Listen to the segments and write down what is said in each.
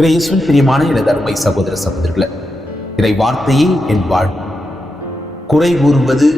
இயேசுவின் பிரியமான எனது அருமை சகோதர சகோதரர்களே இறை வார்த்தையே என் வாழ்வு குறை கூறுவது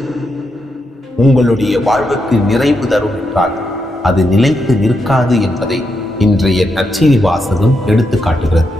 உங்களுடைய வாழ்வுக்கு நிறைவு தரும் என்றால் அது நிலைத்து நிற்காது என்பதை இன்றைய நற்செய்தி வாசகம் எடுத்து காட்டுகிறது.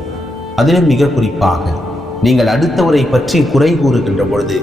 அதிலும் மிக குறிப்பாக நீங்கள் அடுத்தவரை பற்றி குறை கூறுகின்ற பொழுது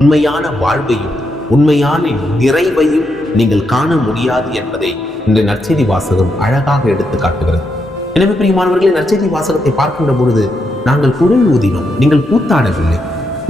உண்மையான வாழ்வையும் உண்மையான நிறைவையும் நீங்கள் காண முடியாது என்பதை இந்த நற்செய்தி வாசகம் அழகாக எடுத்து காட்டுகிறது. எனவே பிரியமானவர்களை நற்செய்தி வாசகத்தை பார்க்கின்ற பொழுது நாங்கள் குரல் ஊதினோம் நீங்கள் கூத்தாடவில்லை.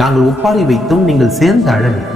நாங்கள் ஒப்பாரி வைத்தோம் நீங்கள் சேர்ந்து அழவில்லை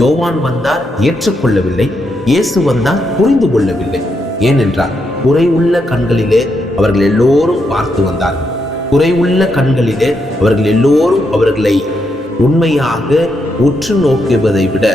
யோவான் வந்தார் ஏற்றுக்கொள்ளவில்லை. இயேசு வந்தார் புரிந்து கொள்ளவில்லை. ஏனென்றால் குறை உள்ள கண்களிலே அவர்கள் எல்லோரும் பார்த்து வந்தார்கள். குறை உள்ள கண்களிலே அவர்கள் எல்லோரும் அவர்களை உண்மையாக உற்று நோக்குவதை விட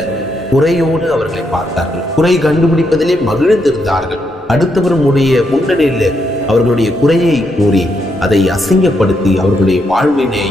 குறையோடு அவர்களை பார்த்தார்கள். குறை கண்டுபிடிப்பதிலே மகிழ்ந்திருந்தார்கள். அடுத்தவர்களுடைய முன்னணியில் அவர்களுடைய குறையை கூறி அதை அசிங்கப்படுத்தி அவர்களுடைய வாழ்வினை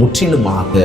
முற்றிலுமாக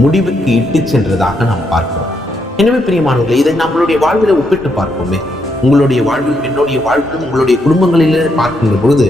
முடிவுக்கு இட்டு சென்றதாக நாம் பார்க்கிறோம். எனவே பிரியமானவர்களே இதை நம்மளுடைய வாழ்வில் ஒப்பிட்டு பார்ப்போமே. உங்களுடைய வாழ்வில் என்னுடைய வாழ்க்கையும் உங்களுடைய குடும்பங்களிலே பார்க்கின்ற பொழுது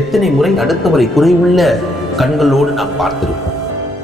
எத்தனை முறை அடுத்தவரை குறைவுள்ள கண்களோடு நாம் பார்த்திருப்போம்.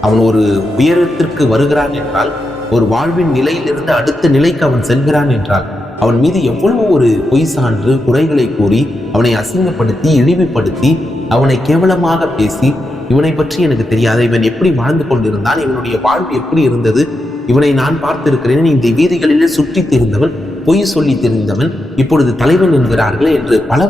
அவன் ஒரு உயரத்திற்கு வருகிறான் என்றால் ஒரு வாழ்வின் நிலையிலிருந்து அடுத்த நிலைக்கு அவன் செல்கிறான் என்றால் அவன் மீது எவ்வளவு ஒரு பொய் சான்று குறைகளை கூறி அவனை அசிங்கப்படுத்தி இழிவுபடுத்தி அவனை கேவலமாக பேசி இவனை பற்றி எனக்கு தெரியாத. இவன் எப்படி வாழ்ந்து கொண்டிருந்தான்? இவனுடைய வாழ்வு எப்படி இருந்தது? இவனை நான் பார்த்திருக்கிறேன். இந்த வீதிகளிலே சுற்றித் தெரிந்தவன் பொய் சொல்லி தெரிந்தவன் இப்பொழுது தலைவன் என்கிறார்கள் என்று பல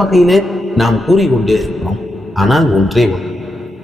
வகையிலே நாம் கூறிக்கொண்டே இருக்கிறோம். ஆனால் ஒன்றே ஒன்று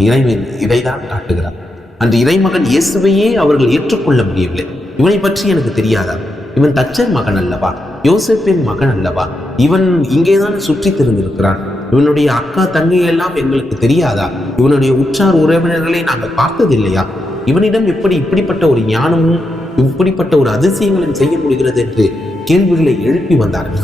இறைவன் இதைதான் காட்டுகிறார் அன்று இறைமகன் இயேசுவையே அவர்கள் ஏற்றுக்கொள்ள முடியவில்லை. இவனை பற்றி எனக்கு தெரியாதா? இவன் தச்சர் மகன் அல்லவா? யோசேப்பின் மகன் அல்லவா? இவன் இங்கேதான் சுற்றி திரிந்திருக்கிறான். இவனுடைய அக்கா தங்கை எல்லாம் எங்களுக்கு தெரியாதா? இவனுடைய உற்றார் உறவினர்களை நாங்கள் பார்த்ததில்லையா? இவனிடம் எப்படி இப்படிப்பட்ட ஒரு ஞானமும் இப்படிப்பட்ட ஒரு அதிசயங்களும் செய்ய முடிகிறது என்று கேள்விகளை எழுப்பி வந்தார்கள்.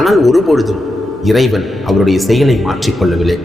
ஆனால் ஒரு பொழுதும் இறைவன் அவருடைய செயலை மாற்றிக்கொள்ளவில்லை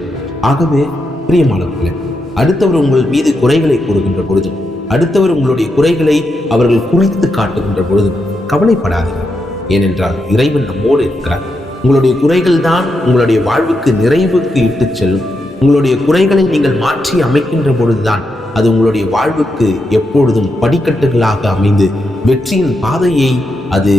ஆகவே பிரியமானவர்களே அடுத்தவர் உங்கள் மீது குறைகளை கூறுகின்ற பொழுதும் அடுத்தவர் உங்களுடைய குறைகளை அவர்கள் குறித்து காட்டுகின்ற பொழுதும் கவலைப்படாதீர்கள். ஏனென்றால் இறைவன் நம்மோடு இருக்கிறார். உங்களுடைய குறைகள் தான் உங்களுடைய வாழ்வுக்கு நிறைவுக்கு இட்டுச் செல்லும். உங்களுடைய குறைகளை நீங்கள் மாற்றி அமைக்கின்ற பொழுதுதான் அது உங்களுடைய வாழ்வுக்கு எப்பொழுதும் படிக்கட்டுகளாக அமைந்து வெற்றியின் பாதையை அது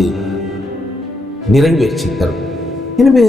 நிறைவேற்றி தரும். எனவே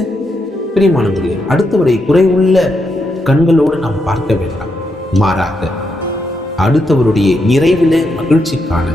பிரியமானவர்களே அடுத்தவரை குறைவுள்ள கண்களோடு நாம் பார்க்க வேண்டாம். மாறாக அடுத்தவருடைய நிறைவிலே மகிழ்ச்சி காண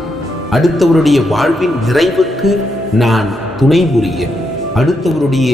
அடுத்தவருடைய வாழ்வின் நிறைவுக்கு நான் துணை புரிய அடுத்தவருடைய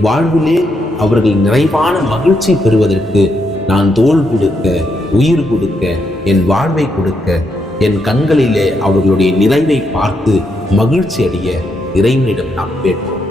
வாழ்விலே அவர்கள் நிறைவான மகிழ்ச்சி பெறுவதற்கு நான் தோள் கொடுக்க உயிர் கொடுக்க என் வாழ்வை கொடுக்க என் கண்களிலே அவர்களுடைய நிறைவை பார்த்து மகிழ்ச்சி அடைய இறைவனிடம் நாம் கேட்போம்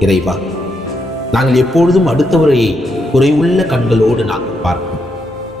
இறைவா நாங்கள் எப்பொழுதும் அடுத்தவரை குறைவுள்ள கண்களோடு நாங்கள் பார்ப்போம்.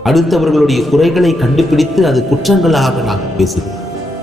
அடுத்தவர்களுடைய குறைகளை கண்டுபிடித்து அது குற்றங்களாக நாங்கள் பேசுகிறோம்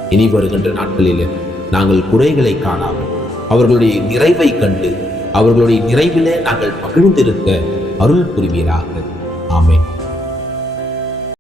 இனி வருகின்ற நாட்களில் நாங்கள் குறைகளை காணாமல் அவர்களுடைய நிறைவை கண்டு அவர்களுடைய நிறைவிலே நாங்கள் மகிழ்ந்திருக்க அருள் புரிவீராக. ஆமேன்.